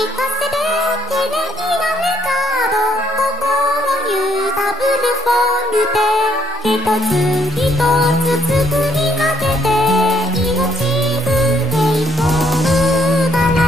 びたせて綺麗なメカード心揺さブルフォルテ一つ一つ作りかけて命づけイコールバラ